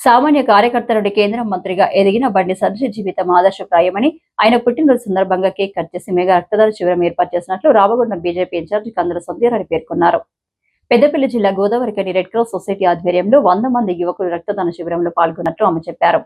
సామాన్య కార్యకర్త నుండి కేంద్ర మంత్రిగా ఎదిగిన బండి సంజయ్ జీవితం ఆదర్శప్రాయమని ఆయన పుట్టినరోజు సందర్భంగా కేక్ కట్ చేసి మెగా రక్తదాన శిబిరం ఏర్పాటు చేసినట్లు Ramagundam BJP in charge Kandula Sandhyarani పేర్కొన్నారు. పెద్దపల్లి జిల్లా గోదావరికని రెడ్ క్రాస్ సొసైటీ ఆధ్వర్యంలో వంద మంది యువకులు రక్తదాన శిబిరంలో పాల్గొన్నట్లు ఆమె చెప్పారు.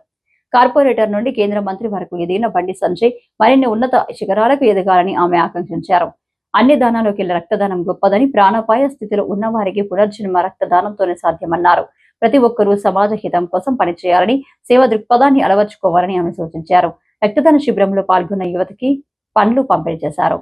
కార్పొరేటర్ నుండి కేంద్ర మంత్రి వరకు ఎదిగిన బండి సంజయ్ మరిన్ని ఉన్నత శిఖరాలకు ఎదగాలని ఆమె ఆకాంక్షించారు. అన్ని దానాలకు వెళ్ళి రక్తదానం గొప్పదని ప్రాణాపాయ స్థితిలో ఉన్నవారికి పునర్జన్మ రక్తదానంతోనే సాధ్యమన్నారు. ప్రతి ఒక్కరూ సమాజ హితం కోసం పనిచేయాలని సేవా దృక్పథాన్ని అలవర్చుకోవాలని ఆమె సూచించారు. రక్తదాన శిబిరంలో పాల్గొన్న యువతికి పండ్లు పంపిణీ చేశారు.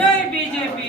జై బీజేపీ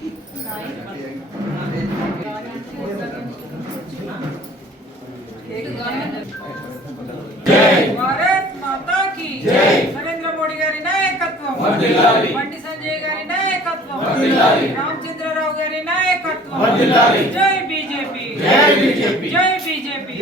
జై బీజేపీ జై బీజేపీ జనత భారత్ భారత్ మాతా కి నరేంద్ర మోడీ గారి నాయకత్వం బండి సంజయ్ గారి నాయకత్వం రామచంద్రరావు గారి నాయకత్వం జై బీజేపీ జై బీజేపీ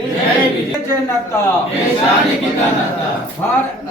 జనత భారత్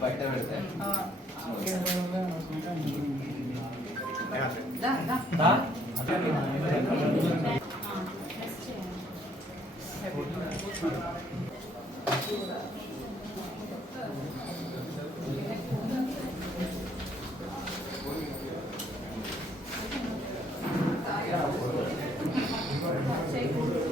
బయట పెడతా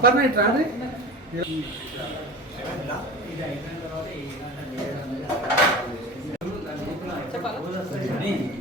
అపర్ణైట్ రాదే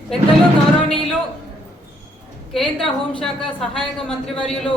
పెద్దలు గౌరవనీయులు కేంద్ర హోంశాఖ సహాయక మంత్రివర్యులు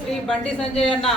శ్రీ బండి సంజయ్ అన్న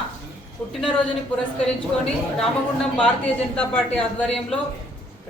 పుట్టినరోజుని పురస్కరించుకొని రామగుండం భారతీయ జనతా పార్టీ ఆధ్వర్యంలో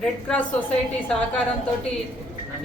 రెడ్ క్రాస్ సొసైటీ సహకారంతో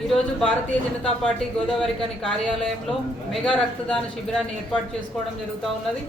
ఈరోజు భారతీయ జనతా పార్టీ గోదావరికని కార్యాలయంలో మెగా రక్తదాన శిబిరాన్ని ఏర్పాటు చేసుకోవడం జరుగుతూ ఉన్నది.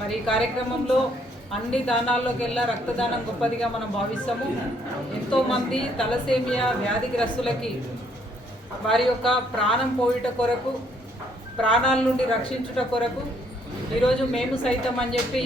మరి ఈ కార్యక్రమంలో అన్ని దానాల్లోకెల్లా రక్తదానం గొప్పదిగా మనం భావిస్తాము. ఎంతోమంది తలసేమియా వ్యాధిగ్రస్తులకి వారి యొక్క ప్రాణం పోయిట కొరకు ప్రాణాల నుండి రక్షించుట కొరకు ఈరోజు మేము సైతం అని చెప్పి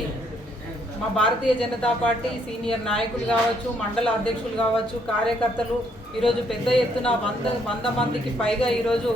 మా భారతీయ జనతా పార్టీ సీనియర్ నాయకులు కావచ్చు మండల అధ్యక్షులు కావచ్చు కార్యకర్తలు ఈరోజు పెద్ద ఎత్తున వంద వంద మందికి పైగా ఈరోజు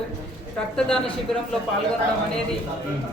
రక్తదాన శిబిరంలో పాల్గొనడం అనేది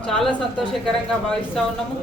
చాలా సంతోషకరంగా భావిస్తూ ఉన్నాము.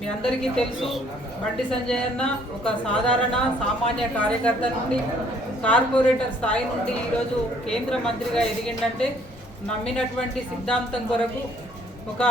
మీ అందరికీ తెలుసు బండి సంజయ్ అన్న ఒక సాధారణ సామాన్య కార్యకర్త నుండి కార్పొరేటర్ స్థాయి నుండి ఈరోజు కేంద్ర మంత్రిగా ఎదిగిందంటే నమ్మినటువంటి సిద్ధాంతం కొరకు ఒక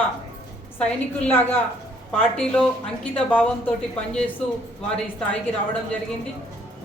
సైనికుల్లాగా పార్టీలో అంకిత భావంతో పనిచేస్తూ వారి స్థాయికి రావడం జరిగింది.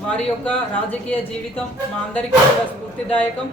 వారి యొక్క రాజకీయ జీవితం మా అందరికీ కూడా స్ఫూర్తిదాయకం.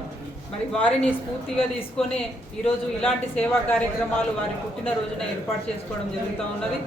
మరి వారిని స్ఫూర్తిగా తీసుకొని ఈరోజు ఇలాంటి సేవా కార్యక్రమాలు వారి పుట్టినరోజున ఏర్పాటు చేసుకోవడం జరుగుతూ ఉన్నది.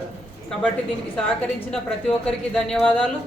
కాబట్టి దీనికి సహకరించిన ప్రతి ఒక్కరికి ధన్యవాదాలు.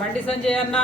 బండి సంజయ్ అన్న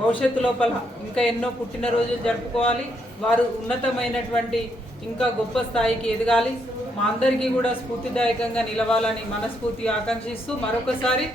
భవిష్యత్తు లోపల ఇంకా ఎన్నో పుట్టినరోజులు జరుపుకోవాలి. వారు ఉన్నతమైనటువంటి ఇంకా గొప్ప స్థాయికి ఎదగాలి. మా అందరికీ కూడా స్ఫూర్తిదాయకంగా నిలవాలని మనస్ఫూర్తిగా ఆకాంక్షిస్తూ మరొకసారి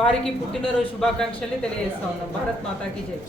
వారికి పుట్టినరోజు శుభాకాంక్షల్ని తెలియజేస్తా ఉన్నాం. భారత్ మాతాకి జై.